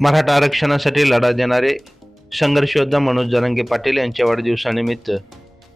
मराठा आरक्षणासाठी लढा देणारे संघर्षयोद्धा मनोज जरांगे पाटील यांच्या वाढदिवसानिमित्त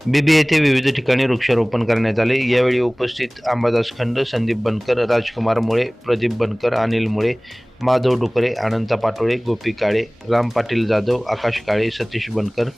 बीबी येथे विविध ठिकाणी वृक्षारोपण करण्यात आले. यावेळी उपस्थित अंबादास खंड संदीप बनकर राजकुमार मुळे प्रदीप बनकर अनिल मुळे माधव डुकरे अनंता पाटोळे गोपी काळे राम पाटील जाधव आकाश काळे सतीश बनकर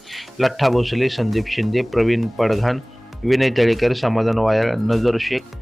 लठ्ठा भोसले संदीप शिंदे प्रवीण पडघान विनय तळेकर समाधान वायाळ नजर शेख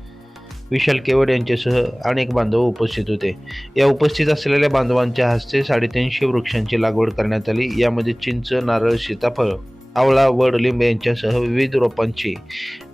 विशाल केवड यांच्यासह अनेक बांधव उपस्थित होते. या उपस्थित असलेल्या बांधवांच्या हस्ते साडेतीनशे वृक्षांची लागवड करण्यात आली. यामध्ये चिंच नारळ सीताफळ आवळा वड लिंब यांच्यासह विविध रोपांची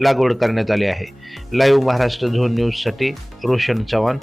लागवड करण्यात आली आहे. लाईव्ह महाराष्ट्र झोन न्यूजसाठी रोशन चव्हाण.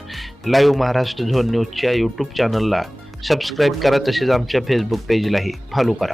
लाईव्ह महाराष्ट्र झोन न्यूजच्या यूट्यूब चॅनलला सबस्क्राईब करा. तसेच आमच्या फेसबुक पेजलाही फॉलो करा.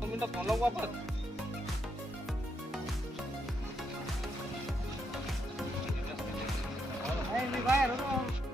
Phone vai, vai.